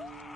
Ah!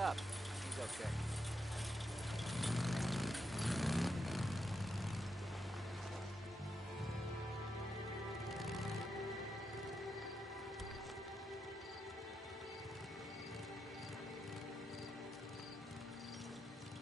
Up. He's okay.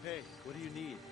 Hey, what do you need?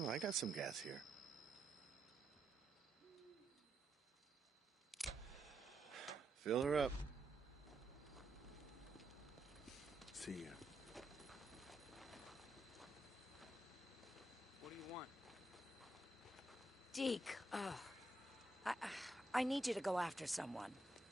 Oh, I got some gas here. Fill her up. See ya. What do you want? Deke, uh, I, I need you to go after someone.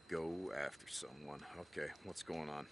Go after someone. Okay, what's going on?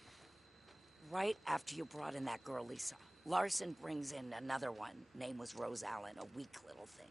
Right after you brought in that girl, Lisa. Larson brings in another one. Name was Rose Allen, a weak little thing.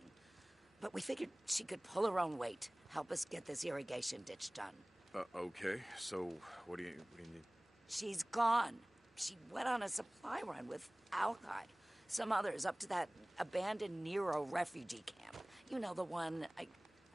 But we figured she could pull her own weight, help us get this irrigation ditch done. Uh, okay, so what do you what do you need? She's gone. She went on a supply run with Alki. Some others up to that abandoned Nero refugee camp. You know the one. I,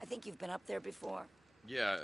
I think you've been up there before. Yeah,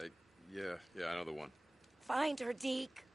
yeah, yeah. I know the one. Find her, Deke.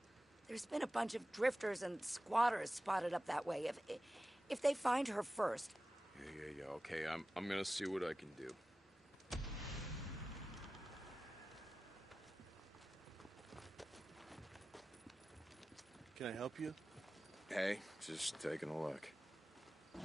There's been a bunch of drifters and squatters spotted up that way. If if they find her first, Yeah, yeah, yeah. Okay, I'm I'm gonna see what I can do. Can I help you? Hey, just taking a look. Uh,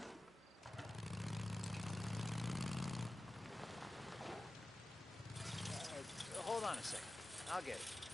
hold on a second. I'll get it.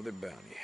Another bounty.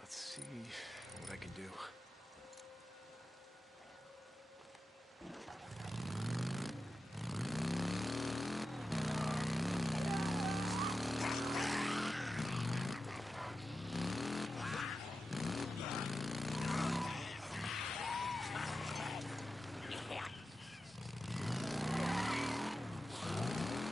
Let's see what I can do.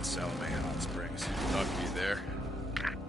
John's, Salome Hot Springs. Doc, you there?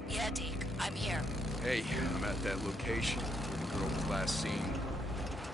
Yeah, Deke, I'm here. Hey, I'm at that location where the girl was last seen.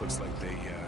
Looks like they, uh,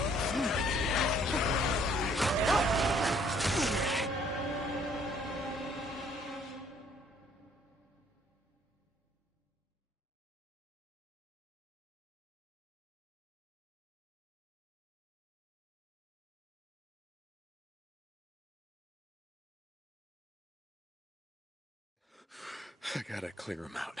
gotta clear him out.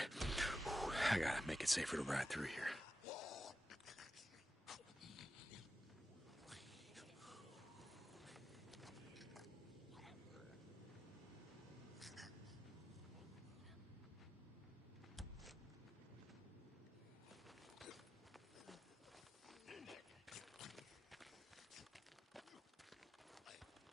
I gotta make it safer to ride through here.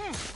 Okay.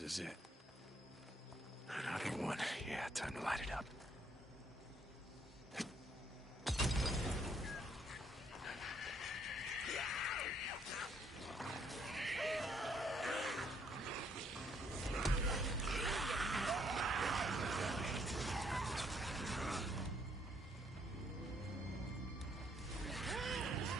This is it.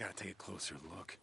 Gotta take a closer look.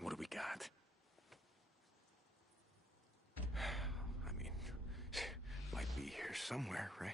What do we got? I mean, might be here somewhere, right?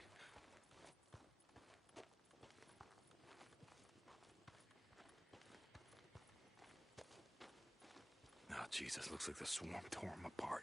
Oh, Jesus, looks like the swarm tore him apart.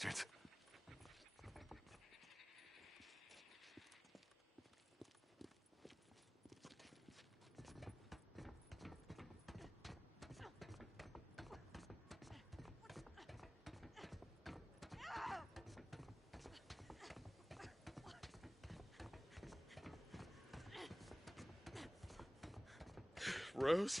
Rose?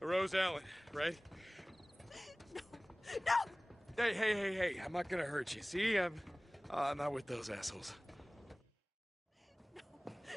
Rose Allen, right? No! No! Hey, hey, hey, hey, I'm not gonna hurt you. See, I'm, uh, I'm not with those assholes.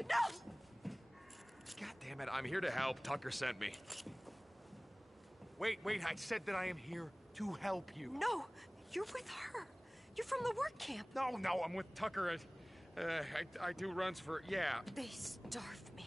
No! God damn it, I'm here to help. Tucker sent me. Wait, wait, I said that I am here to help you. No! You're with her. You're from the work camp. No, no, I'm with Tucker. I, uh, I, I do runs for, yeah. They starved me.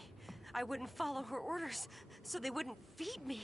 I wouldn't follow her orders, so they wouldn't feed me.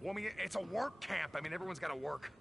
Woman, it's a work camp. I mean, everyone's gotta work.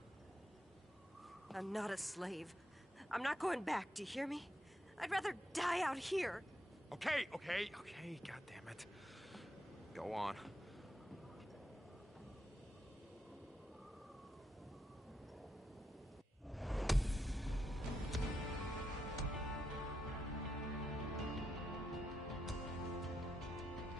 I'm not a slave. I'm not going back, do you hear me? I'd rather die out here. Okay, okay, okay, god damn it. Go on.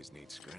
Always need scrap.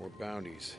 More bounties.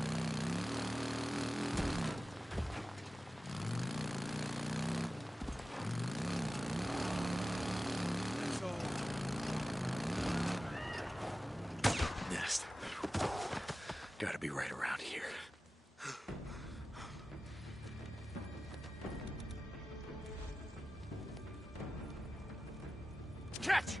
Catch!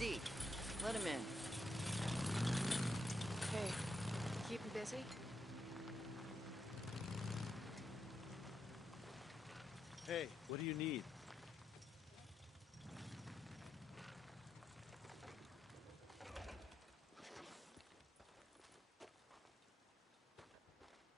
It's D. Let him in. Hey, keep him busy? Hey, what do you need?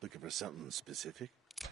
Looking for something specific?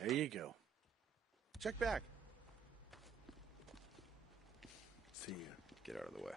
There you go. Check back. See ya. Get out of the way.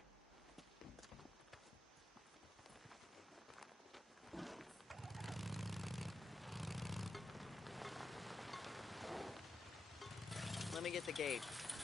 Let me get the gate.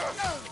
No!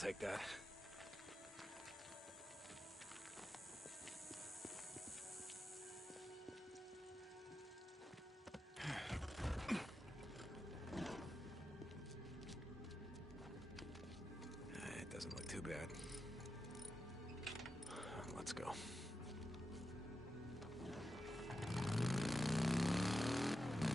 Take that.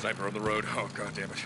Sniper on the road. Oh, god damn it.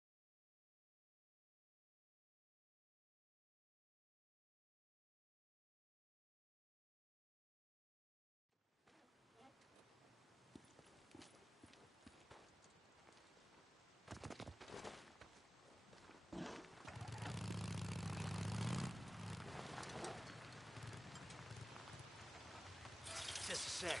Sec.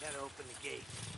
Gotta open the gate.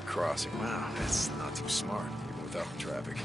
Deer crossing. Wow, that's not too smart, even without the traffic.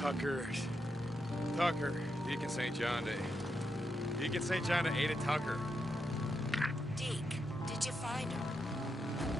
Tucker. Tucker. Deacon St. John to... Deacon St. John to Ada Tucker. Deke, did you find her?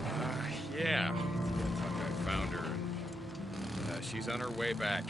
Uh, yeah. Tucker, I found her. And, uh, she's on her way back.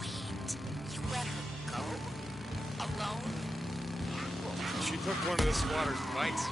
Wait, you let her go? Alone? She took one of the squatter's bites.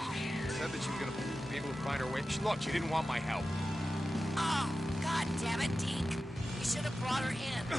Said that she was gonna be able to find her way. She, look, she didn't want my help. Oh, god damn it, Deke. You should have brought her in.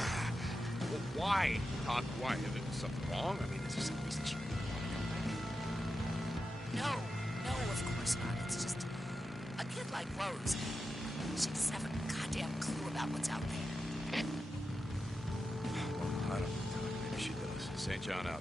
Well, why? Talk, why? Is there something wrong? I mean, is there some reason she... No, no, of course not. It's just a kid like Rose. She doesn't have a goddamn clue about what's out there. I don't know. Maybe she does. St. John out.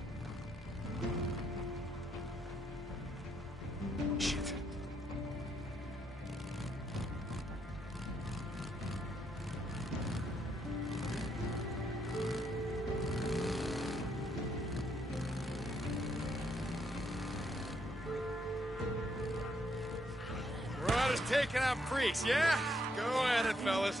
Taking out freaks, yeah? Go at it, fellas.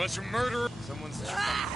Bunch of murderers. Someone's. Fight!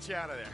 Get you out of there.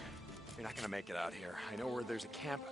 You're not gonna make it out here. I know where there's a camp.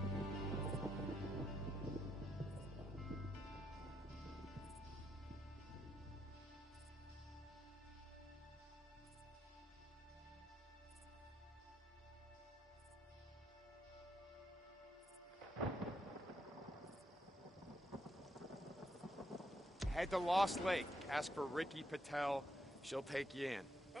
Head to Lost Lake. Ask for Rikki Patel. She'll take you in.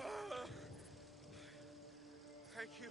Thank you.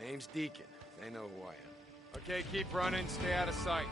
Name's Deacon. They know who I am. Okay, keep running. Stay out of sight.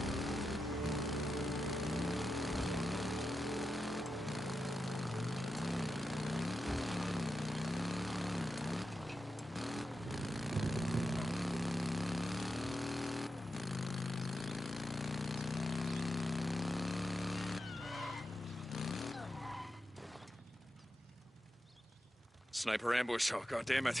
Sniper ambush. Oh, God damn it.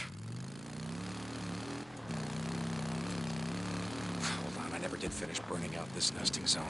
Hold on, I never did finish burning out this nesting zone.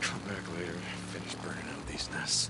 Come back later. Finish burning out these nests.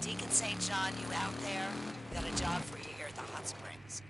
Deacon St. John, you out there? Got a job for you here at the hot springs.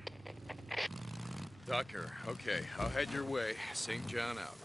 Tucker. Okay, I'll head your way. St. John out.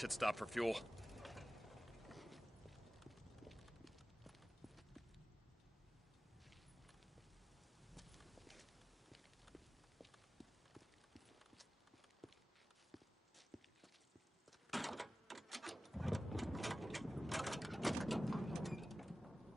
Should stop for fuel.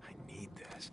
I need this.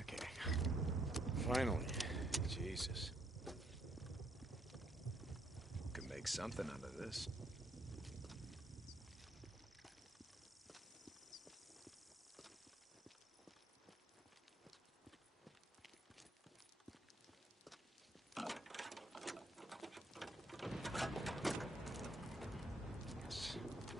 Okay. Finally. Jesus. Could make something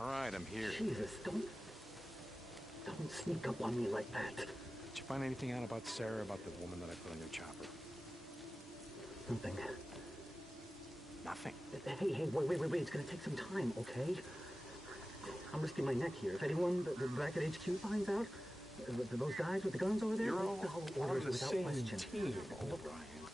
All right, I'm here. Jesus, don't... Don't sneak up on me like that. Did you find anything out about Sarah, about the woman that I put on your chopper? Nothing. Nothing. Hey, hey, wait, wait, wait, wait. It's gonna take some time, okay? I'm risking my neck here. If anyone back at HQ finds out, th- those guys with the guns over there, You're all follow on orders the without same question. team, O'Brien.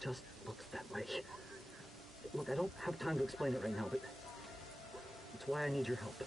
Just looks that way. Look, I don't have time to explain it right now, but it's why I need your help.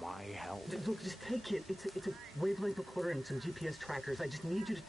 My help. Look, just take it. It's a, it's a wavelength recorder and some GPS trackers. I just need you to.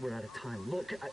We're out of time. Look, I,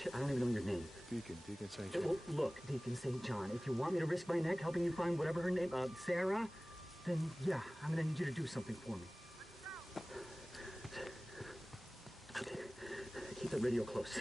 shit, I don't even know your name. Deacon, Deacon St. John. well, Look, Deacon St. John, if you want me to risk my neck helping you find whatever her name, uh, Sarah, then yeah, I'm gonna need you to do something for me. Okay, keep the radio close.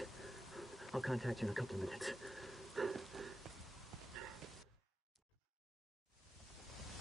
I'll contact you in a couple of minutes.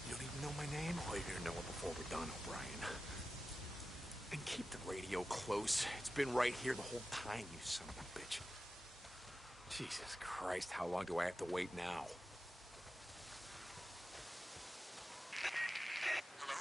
You don't even know my name? Well, you're gonna know it before we're done, O'Brien. And keep the radio close. It's been right here the whole time, you son of a bitch. Jesus Christ, how long do I have to wait now? Hello?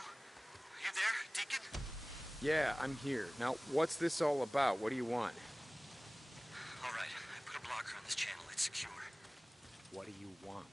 You there, Deacon? Yeah, I'm here. Now, what's this all about? What do you want? All right, I put a blocker on this channel. It's secure. What do you want?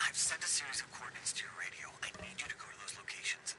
I've sent a series of coordinates to your radio. I need you to go to those locations.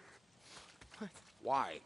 Why?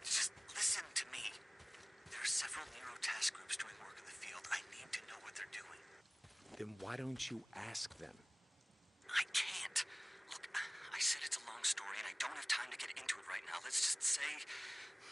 Just listen to me. There are several NERO task groups doing work in the field. I need to know what they're doing. Then why don't you ask them? I can't. Look, I said it's a long story, and I don't have time to get into it right now. Let's just say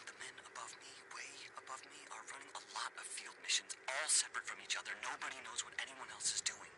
the men above me, way above me, are running a lot of field missions, all separate from each other. Nobody knows what anyone else is doing.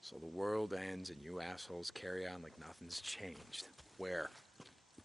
So the world ends and you assholes carry on like nothing's changed. Where?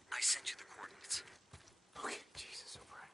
I sent you the coordinates. Okay, Jesus, O'Brien.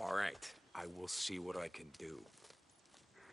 All right, I will see what I can do.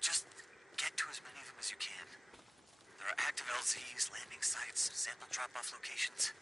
Just get to as many of them as you can. There are active LZs, landing sites, sample drop-off locations.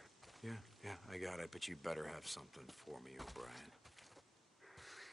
Yeah, yeah, I got it, but you better have something for me, O'Brien.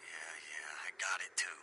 Yeah, yeah, I got it too.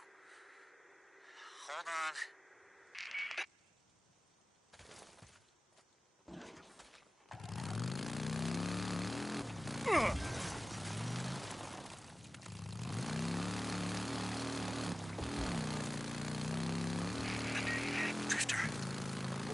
Hold on. Drifter,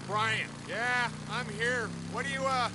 O'Brien, yeah, I'm here. What do you, uh...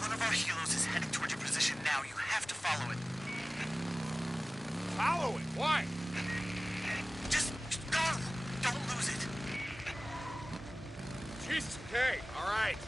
one of our helos is heading toward your position now. You have to follow it. Follow it? Why? Just, just go! Don't lose it. Jesus, okay, all right.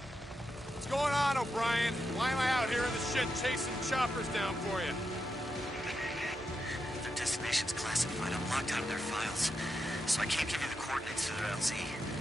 What's going on, O'Brien? Why am I out here in the shit chasing choppers down for you? Their destination's classified. I'm locked out of their files. So I can't give you the coordinates to their LZ.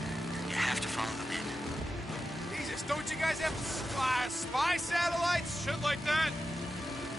Have to follow them in. Jesus, don't you guys have uh, spy satellites? Shit like that?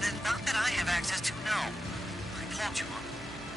Then not that I have access to, no. I told you.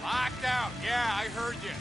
Locked out. Yeah, I heard you.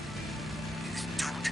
Don't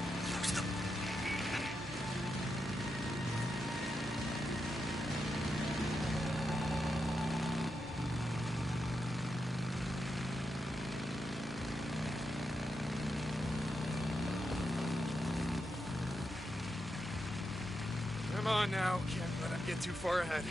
on now. Can't let him get too far ahead.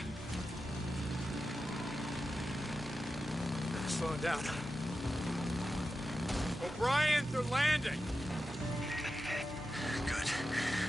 Slow down. O'Brien, they're landing. Good.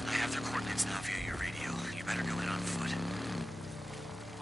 I have their coordinates now via your radio. You better go in on foot.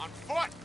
On foot.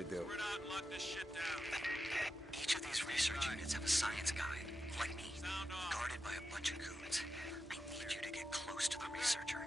Me to do? Spread out and lock this shit down. Each of these research units have a science guy, like me, guarded by a bunch of goons. I need you to get close to the researcher.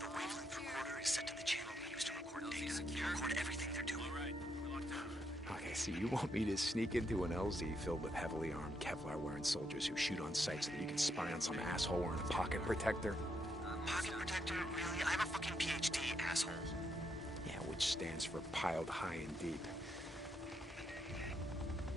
The wavelength recorder is set to the channel we use to record data. You record everything they're doing. Okay, so you want me to sneak into an LZ filled with heavily armed Kevlar-wearing soldiers who shoot on sight so that you can spy on some asshole wearing a pocket protector? Pocket protector? Stands for piled high and deep.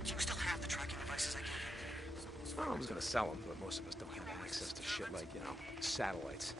Do you still have the tracking devices I gave you? Well, I was gonna sell them, but most of us don't have access to shit like, you know, satellites.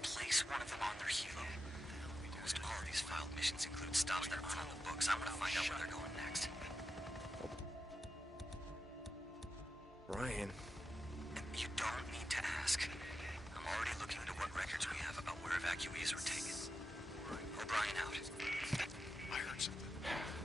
Place one of them on their helo. Almost all of these filed missions include stops that aren't on the books. I want to find out where they're going next. Ryan. You don't need to ask. I'm already looking into what records we have about where evacuees were taken. O'Brien out. I heard something.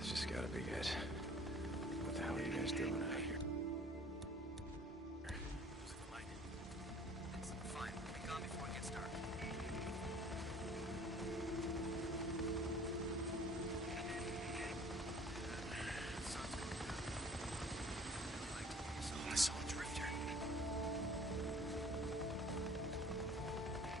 This has got to be it. What the hell are you guys doing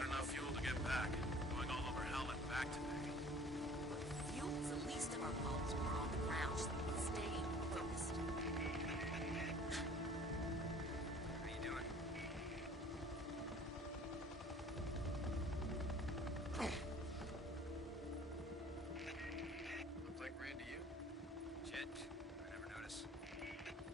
Got enough fuel to get back. Going all over hell and back today. Fuel's the least of our problems we're on the ground.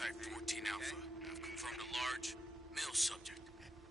Site 14 Alpha. I've confirmed a large male subject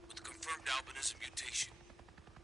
with confirmed albinism mutation.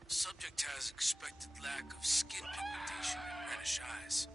Subject has expected lack of skin pigmentation and reddish eyes.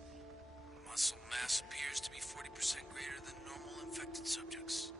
Muscle mass appears to be 40% greater than normal infected subjects.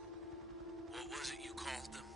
What was it you called them?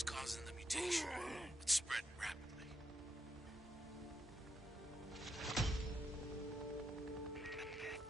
Whatever is causing the mutation, it's spreading rapidly.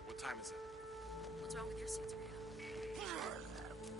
What time is it? What's wrong with your suits, Rita?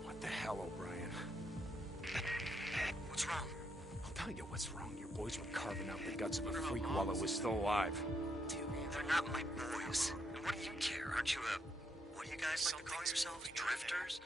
What the hell, O'Brien? What's wrong? I'll tell you what's wrong. Your boys were carving out the guts of a freak while it was still alive. They're not my boys. And what do you care? Aren't you a. What do you guys like to call yourselves? Drifters?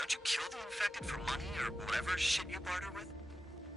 Don't you kill the infected for money or whatever shit you barter with?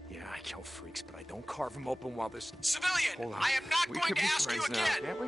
Yeah, I kill freaks, but I don't carve them open while there's... Civilian! Hold on. I am not we going to ask you friends now, can't we?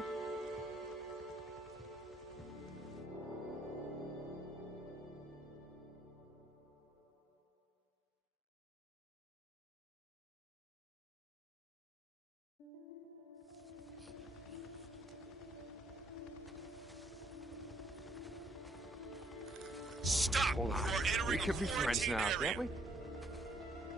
Can be friends now, can't we?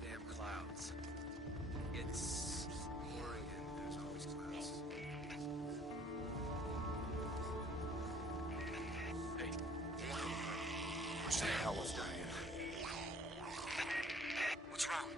Goddamn clouds? It's Oregon. There's always clouds. Hey, What the hell, O'Brien? What's wrong?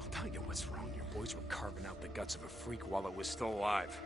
I'll tell you what's wrong. Your boys were carving out the guts of a freak while it was still alive.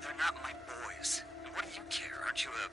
They're not my boys. And what do do you care? Aren't you a.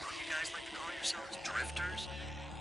What do you guys like to call yourselves? Drifters?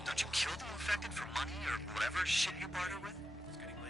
Don't you kill the infected for money or whatever shit you barter with?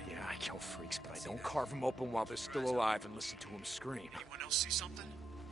Yeah, I kill freaks, but I don't carve them open while they're still alive and listen to them scream. Anyone else see something?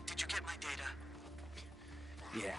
Did you get my data? Yeah,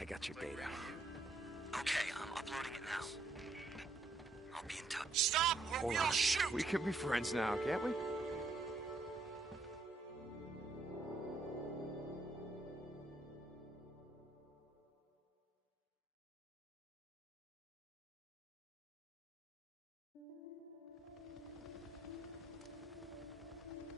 I got your data. Okay, I'm uploading it now. I'll be in touch. Stop or Hold we'll on. shoot! We can be friends now, can't we?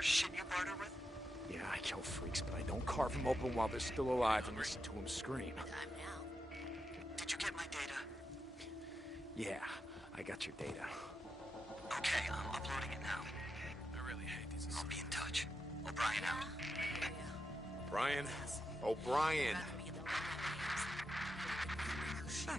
Or shit you barter with? Yeah, I kill freaks, but I don't carve them open while they're still alive and listen to them scream. Time now. Did you get my data? Yeah, I got your data. Okay, I'm uploading it now. I really hate these I'll be in touch. O'Brien out. Brian? O'Brien!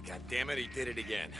God damn it, he did it again.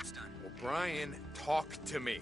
It's done. O'Brien, talk to me.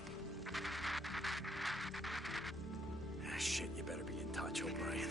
Shit, you better be in touch, oh, O'Brien.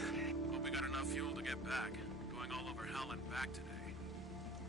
Hope we got enough fuel to get back. Going all over hell and back today.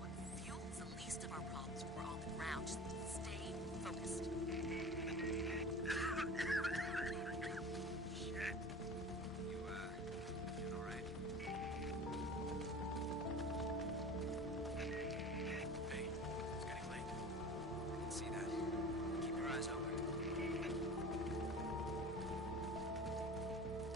Look, fuel's the least of our problems. We're on the ground. Just stay focused.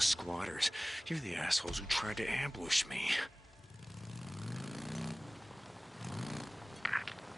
squatters. You're the assholes who tried to ambush me.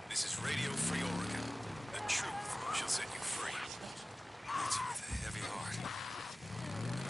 This is Radio Free Oregon. The truth shall set you free. It's with a heavy heart.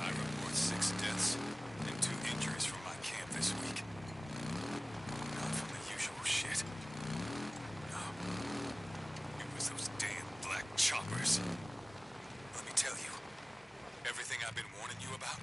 I report six deaths and two injuries from my camp this week. Not from the usual shit. No. It was those damn black choppers. Let me tell you, everything I've been warning you about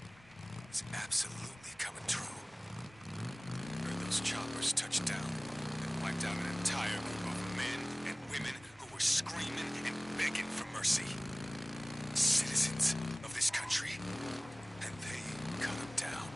is absolutely coming true. Heard those choppers touch down and wiped out an entire group of men and women who were screaming and begging for mercy. Citizens of this country. And they cut them down.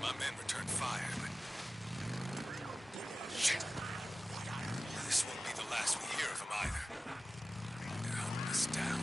My men returned fire, but... Shit. This won't be the last we hear of them either. They're hunting us down.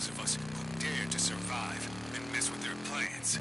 Those of us who dare to survive and mess with their plans.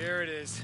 Here it is.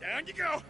Down you go.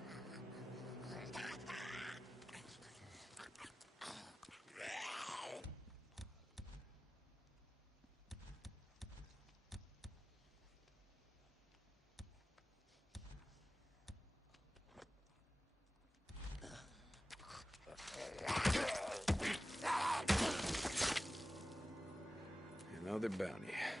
Another bounty.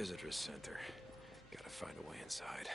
Visitor center. Gotta find a way inside.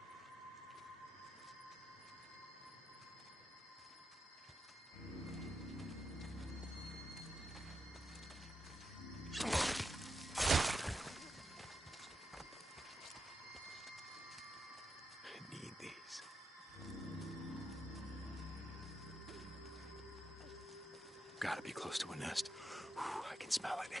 Gotta be close to a nest. Whew, I can smell it.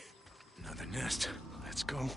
Another nest. Let's go.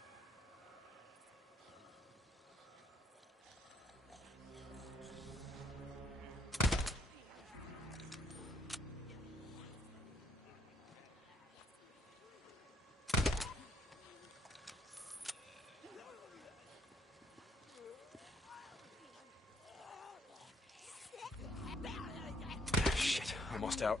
almost out.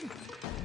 フッ。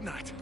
Good night.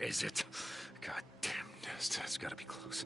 Is it? God damn nest. It's gotta be close.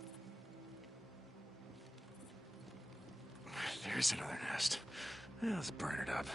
There's another nest. Let's burn it up.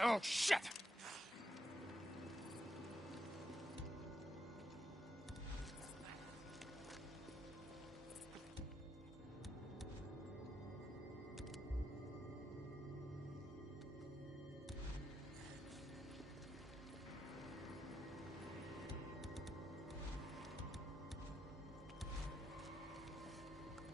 Oh, shit!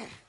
Oh.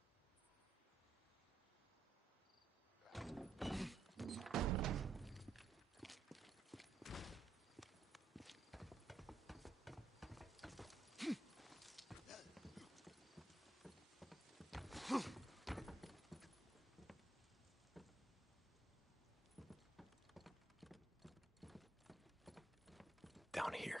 Here?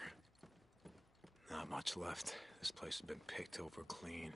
Not much left. This place has been picked over clean.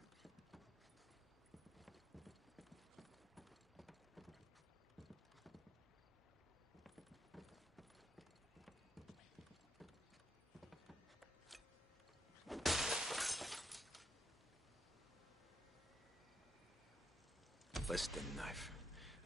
Liston knife.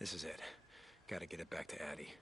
This is it. Gotta get it back to Addie.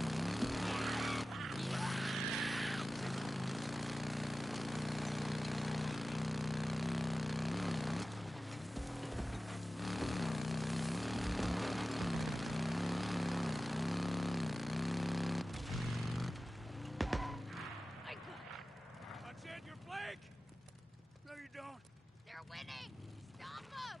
Winning! Stop them!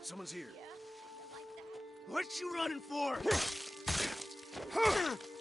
Someone's here. What you running for?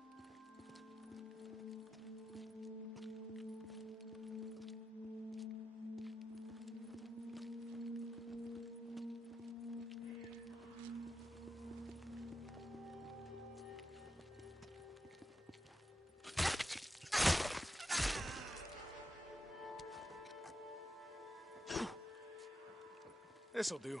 This'll do.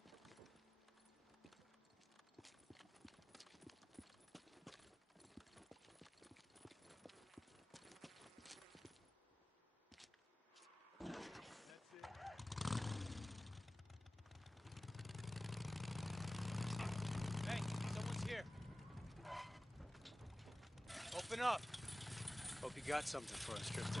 You got something for us, Drifter.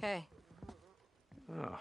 Hey, Oh.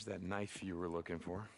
Here's that knife you were looking for.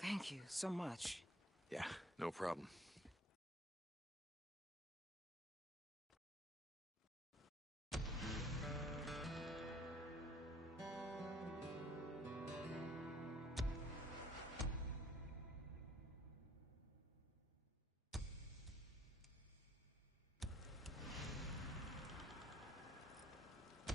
thank you so much. Yeah, no problem.